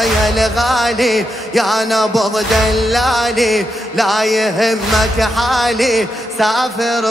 يا الغالي يا نبض دلالي لا يهمك حالي سافر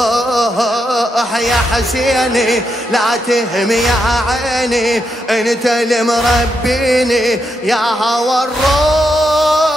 وروح يا حسيني لا تهم يا عيني انت اللي مربيني يا هوى الروح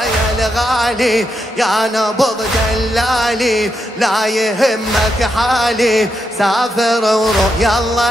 يا الغالي يا نبض دلالي لا يهمك حالي سافر وروح يلا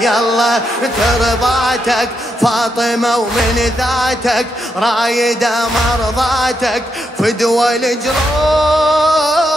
يلا ترضاتك فاطمة ومن ذاتك رايدة مرضاتك فدوى الجروح.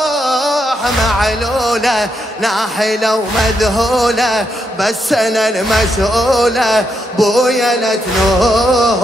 معلولة ناحلة ومذهولة بس أنا المسؤولة بويا لا تنوح.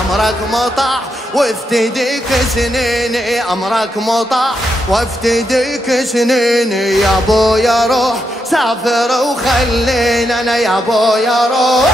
أمرك مطاع وافتديك سنيني أمرك مطاع وافتديك سنيني. يا بويا روح سافر وخلينا أنا يا بويا روح.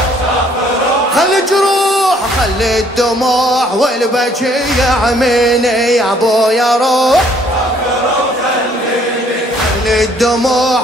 خلي الجروح خلي الدموع والبكي يعميني. يا بويا روح الدموع.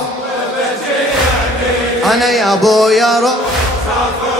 أنا يا ابويا روح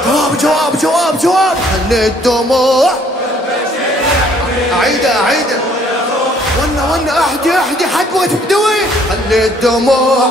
جواب جواب جواب جواب. خلي الدموع. عيدة عيدة ونا ونا احدي احدي حد ما تبدوي خلي الدموع.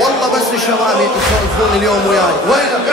والله بس الشباب يسولفون اليوم وياي. وينك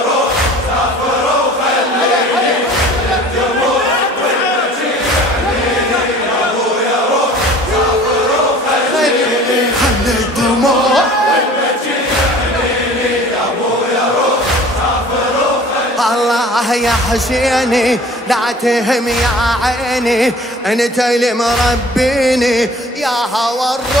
الله يا حسيني لا تهم يا عيني. أنت اللي مربيني يا هوى الروح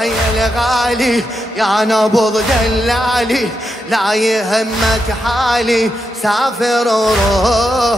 يا الغالي. يا نبض دلالي لا يهمك حالي. سافر وروح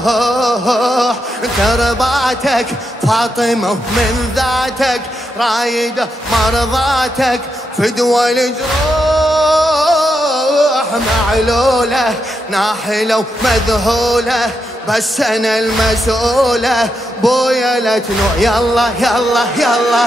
ترباتك فاطمة من ذاتك رايدة مرضاتك. فدوى الجروح معلولة ناحلة ومذهولة بس أنا المسؤولة. بويا لا تنو يلا يلا يلا.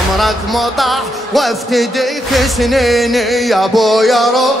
أمرك مطاع وافتديك سنيني يا بويا روح.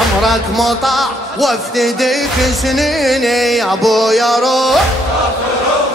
عمرك مطاع وافتديك سنيني يا ابويا روح.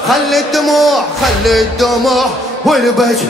خلي الدموع خلي الدموع والبكي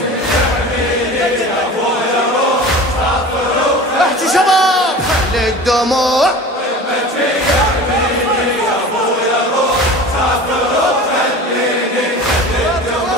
الدموع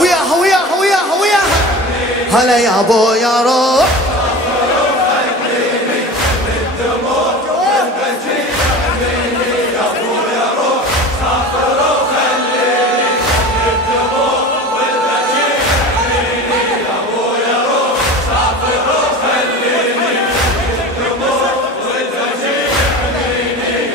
وياها وياها وياها وياها هلا يا ابويا روح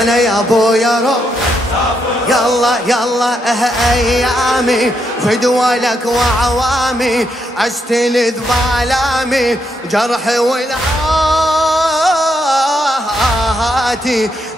أنا يا ابويا روح يلا يلا أه أيامي. فدوى لك وعوامي. أستلذ بآلامي. جرحي والآهاتي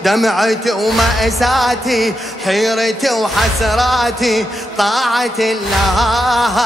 دمعتي ومأساتي. حيرتي وحسراتي. طاعة الله.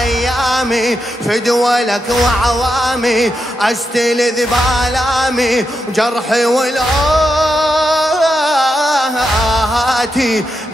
أيامي فدولك وعوامي أستلذ بآلامي وجرحي والآهاتي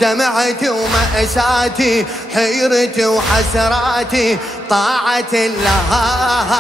دمعتي ومأساتي حيرتي وحسراتي. طاعة الله.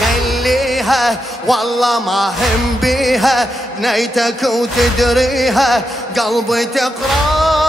خليها والله ما هم بيها. نيتك وتدريها قلبي تقراه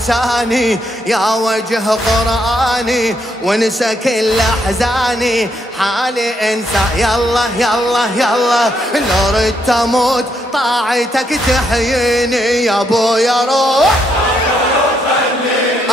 انساني يا وجه قرآني وانسى كل أحزاني. حالي إنسى يلا يلا يلا لو ردت أموت طاعتك تحييني يا أبو يا روح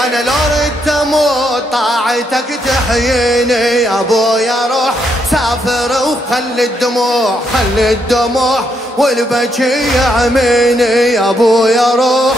أنا لو ردت أموت طاعتك تحييني يا ابويا روح سافر وخلي الدموع خلي الدموع والبكي يعميني يا ابويا روح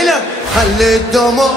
الك خلي الدموع.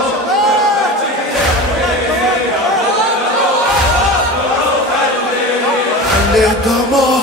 خلي الدموع.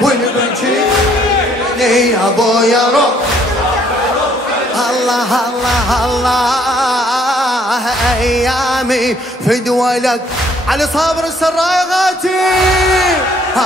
والبكي يا ابويا روح. الله الله الله. أيامي فدولك على صابر السرايغاتي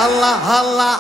الله الله.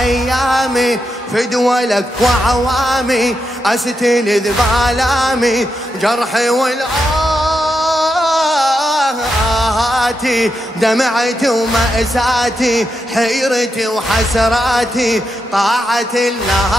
أيامي فدولك وعوامي استلذ بالامي. جرحي والآهاتي دمعتي ومأساتي حيرتي وحسراتي طاعة الله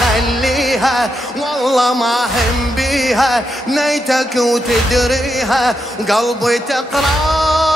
خليها والله ما هم بيها نيتك وتدريها قلبي تقرأ.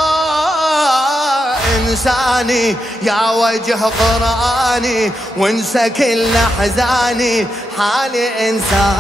انساني يا وجه قرآني وانسى كل احزاني حالي انساه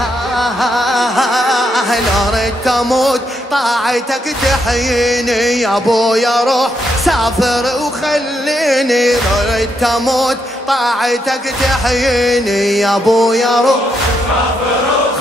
لو ردت أموت طاعتك تحييني. يا ابويا روح سافر وخليني. لو ردت أموت طاعتك تحييني. يا ابويا روح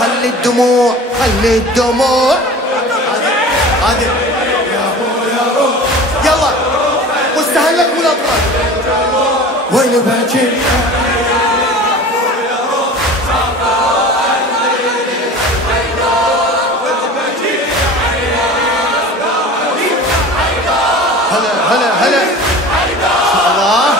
خلي الدموع خلي الدموع. هذه when you're watching.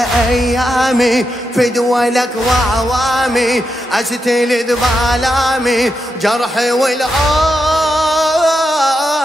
يلا آه ايامي فدولك وعوامي استلذ بآلامي جرحي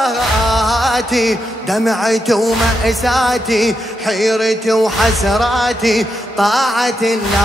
والآهاتي دمعتي ومأساتي حيرتي وحسراتي طاعة الله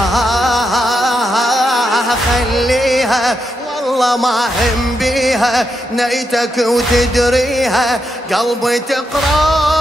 خليها والله ما هم بيها نيتك وتدريها قلبي تقرأ.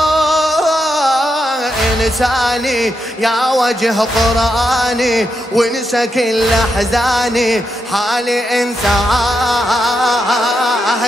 انساني يا وجه قرآني وانسى كل احزاني حالي انساه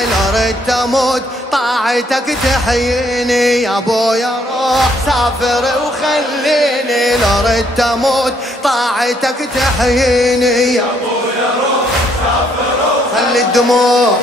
لو ردت أموت طاعتك تحييني. يا ابويا روح سافر وخليني. لو ردت أموت طاعتك تحييني. يا ابويا روح سافر خلي الدموع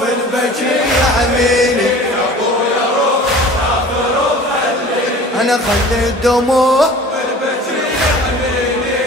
والبكي يعميني أنا خلي الدموع.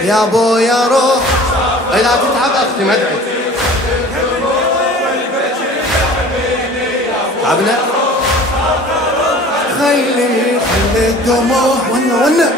يا ابو يا روح. لا تتعب أختي ما ادعي تعبنا؟ خلي خلي الدموع. ونا ونا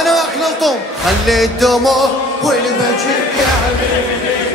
أنا واكل نلطم خلي الدموع. والبكي يعميني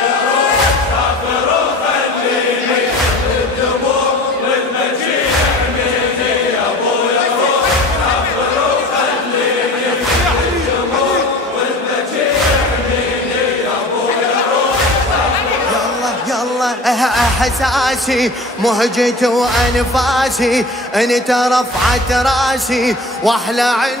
احساسي مهجت وأنفاسي انت رفعت راسي وأحلى عنوان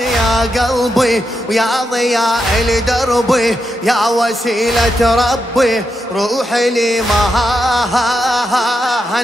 يا قلبي ويا ضياء لدربي يا وسيلة ربي روحي لي مهان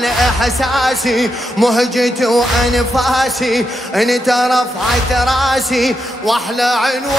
إحساسي مهجت وأنفاسي انت رفعت راسي وأحلى عنوان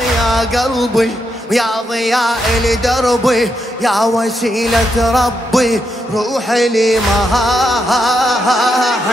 يا قلبي. يا ضياء لدربي يا وسيلة ربي روحي لي مهان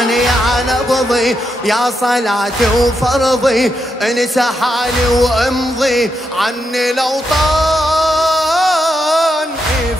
يا نبضي يا صلاتي وفرضي انسى حالي وامضي عني لو طال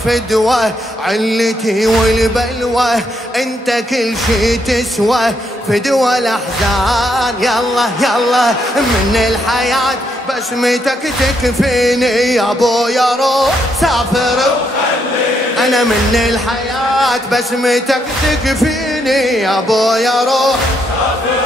فدوة علتي والبلوى انت كل شي تسوى. فدوى الأحزان يلا يلا من الحياة بسمتك تكفيني يا يا روح. سافر. وخليني أنا من الحياة بسمتك تكفيني يا يا روح. سافر.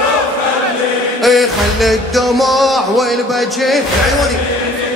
وخليني خلي الدموع والبجي. عيوني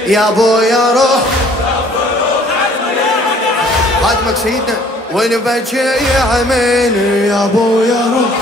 يا يا روح. خادمك سيدنا. والبجي يعميني يا يا روح.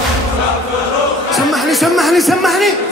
سمحني سمحني سمحني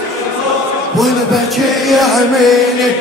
والبكي يعميني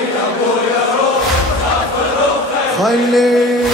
خلي.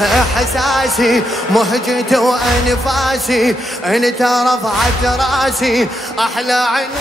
أحساسي مهجت وأنفاسي انت رفعت رأسي. أحلى عنوان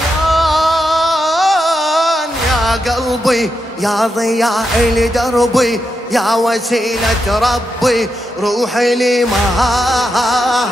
يا قلبي يا ضياء لدربي. يا وسيلة ربي روحي لي مهان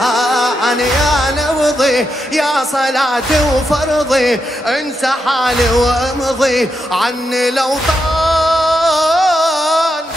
يا نبضي يا صلاتي وفرضي انسى حالي وامضي. عني لو طال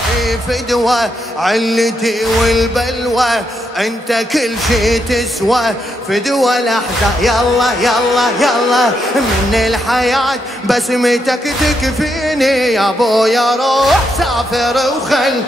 في فدوة علتي والبلوى. أنت كل شي تسوى فدوى الاحزان يلا يلا يلا من الحياة بسمتك تكفيني. يا ابويا روح سافر وخل.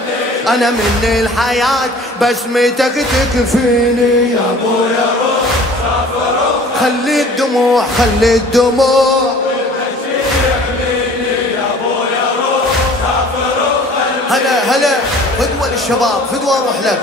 أنا من الحياة بسمتك تكفيني. يا ابويا روح سافر وخل. خلي الدموع خلي الدموع. هلا هلا. فدوى للشباب فدوى روح لك.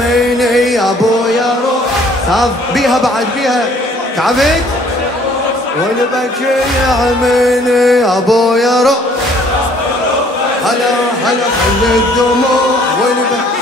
ميني يا ابويا روح. صاف بيها بعد بيها. تعبت؟ والبكي عميني يا روح. هلا هلا خلي الدموع. والبكي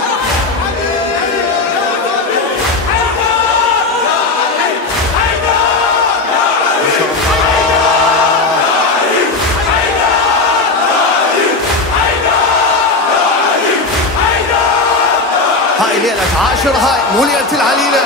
هاي ليلة عاشر هاي مو ليلة العليلة.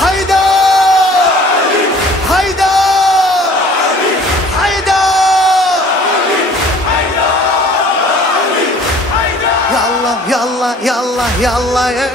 حيدر! حيدر! حيدر! يلا يلا يلا يلا يا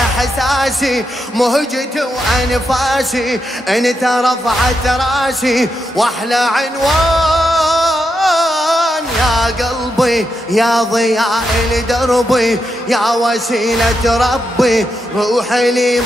احساسي مهجتي وأنفاسي انت رفعت رأسي وأحلى عنوان. يا قلبي يا ضياء لدربي يا وسيلة ربي روحي لي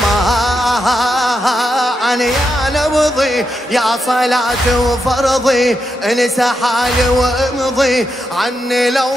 أنا يا نبضي يا صلاتي وفرضي انسى حالي وامضي عني لو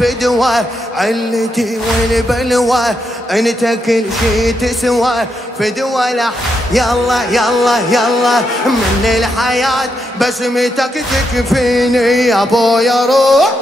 فدوة علتي والبلوى انت كل شي تسوى فدوة لا يلا يلا يلا من الحياة بسمتك تكفيني يا يا روح.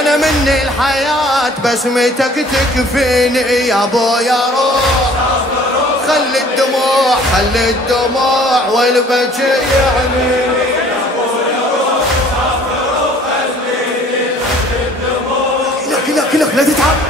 أنا من الحياة بسمتك تكفيني يا يا روح. خلي الدموع خلي الدموع والبكي يعمي لك لك لا تتعب.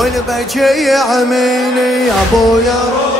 الدموع والبكي يعميني يا أبويا؟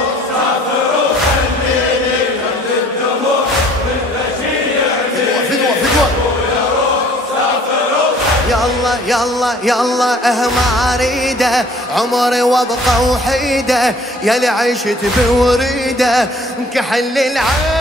يلا يلا ما اريده عمري وابقى وحيدة يا اللي عشت بوريدة كحل العين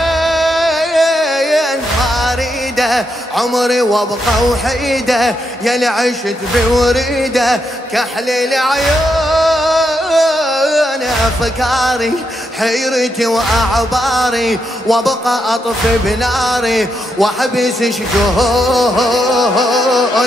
اريده عمري وابقى وحيده. يا اللي عشت بوريده كحل العيون. أفكاري حيرتي وأعباري وابقى أطفي بناري. وأحبس شجون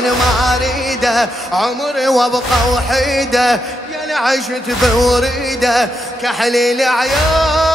ما أريده عمري وابقى وحيده. يا عشت بوريده كحليل عيون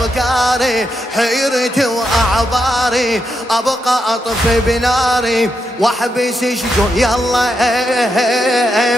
أفكاري حيرتي واعباري أبقى أطفي بناري. وأحبس شجون يلا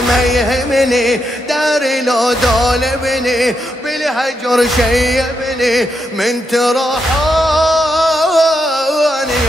ما يهمني داري لو دول ابني بالهجر شيبني من تروحون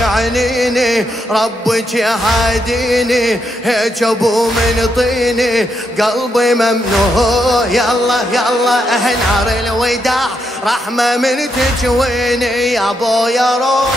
يعنيني ربك يهاديني هيك أبو من طيني. قلبي ممنوع. يلا يلا نار الوداع رحمة من تجويني يا أبو يا روح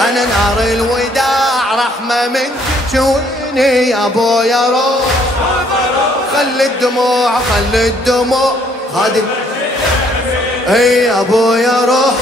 أنا نار الوداع رحمة من تجوني يا أبو يا روح خلي الدموع خلي الدموع. خادم. إي يا أبو يا روح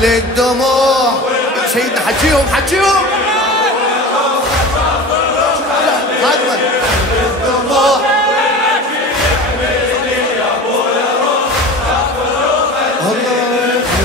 خلي الدموع سيدنا حجيهم حجيهم.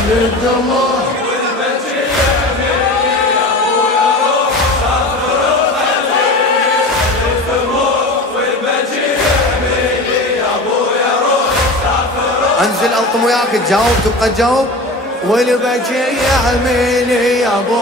خلي الدموع أنزل ألطم وياك تجاوب تبقى تجاوب والبكي يا عميلي يا أبو.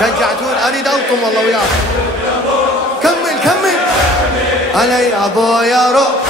شجعتون أريد الطم والله وياك كمل كمل. يا أبو يا روح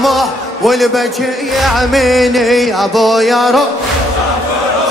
الدموع والبكي يعميني يا ابو يا رو.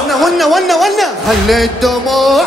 ونا ونا ونا ونا خلي الدموع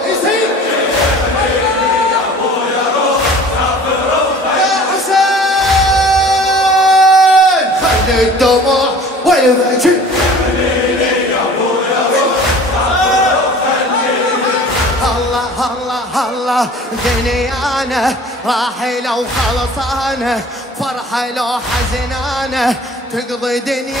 الله الله الله. دنيانا راحلة وخلصانة فرحة لو حزنانة تقضي دنياه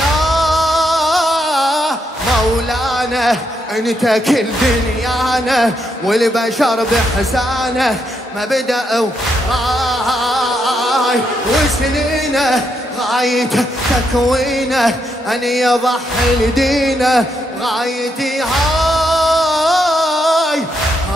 مولانا انت كل دنيانا والبشر بحسانة. ما بدأوا راي وسنينه غايته تكوينة. أن يضحي لدينه غايتي هاي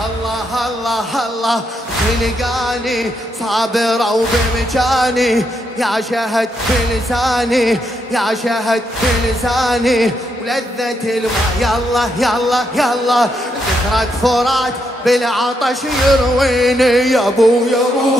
الله الله الله تلقاني صابر أو بمكاني يا شهد بلساني يا شهد بلساني. ولذة الماء يلا يلا يلا. ذكرك فرات بالعطش يرويني يا ابو يا ابو.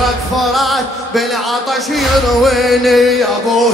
ذكرك فرات بالعطش يرويني يا ابو.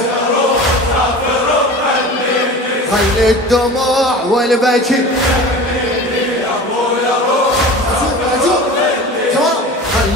خلي الدموع والبكي. خلي الدموع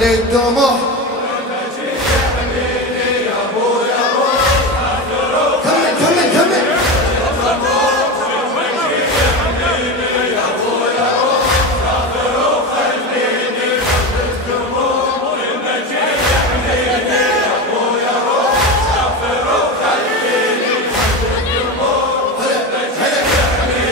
كمل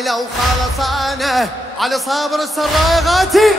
راحلة وخلصانة على صابر السراغاتي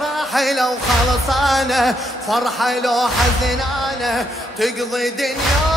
راحلة وخلصانة فرحة لو حزنانة تقضي دنياي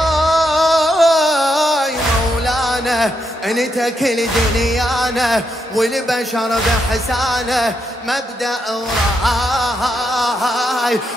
انت كل دنيانا والبشر بحسانه مبدأ وراي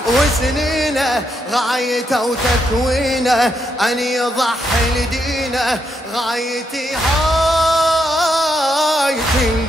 وسنينه غايته وتكوينه أن يضحي لدينه غايتي هاي.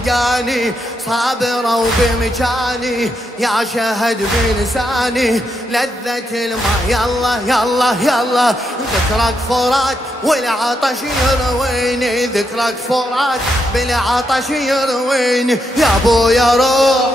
تلقاني صابرة وبمكاني يا شهد بلساني لذة الماء يلا يلا يلا. ذكرك فرات والعطش يرويني. ذكرك فرات بالعطش يرويني. يا أبو يا روح.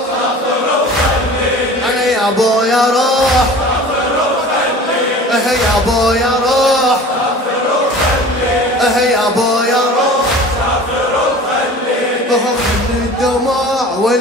أنا يا أبو يا روح. أه يا أبو يا آه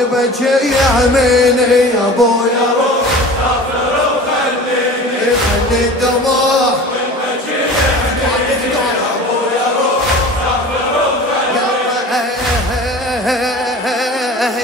يا ابو يا روح خلي الدموع والبكي يعميني يا ابو يا روح خلي الدموع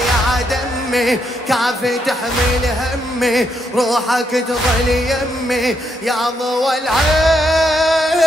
يا دمي كافي تحمل همي روحك تظل يمي. يا ضوى العين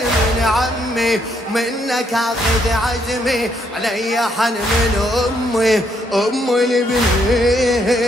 من عمي منك أخذ عزمي علي حن من أمي ام البنين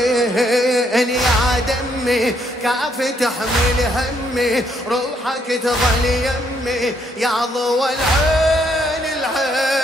يا دمي كافي تحمل همي روحك تظل يمي. يا ضوى العين العين.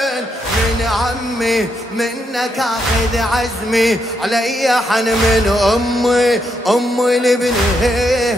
عمي منك آخذ عزمي. علي حن من امي أم البنين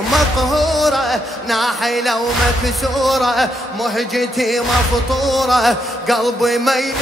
مقهورة ناحله ومكسورة. مهجتي مفطورة قلبي ميلين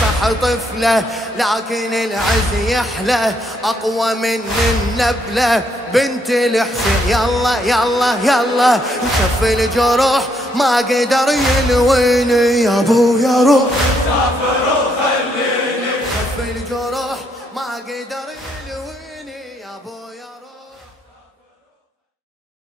صح طفلة لكن العز يحلى. أقوى من النبلة. بنت الحسين يلا يلا يلا. شف الجروح ما قدر يلويني يا ابو يا روح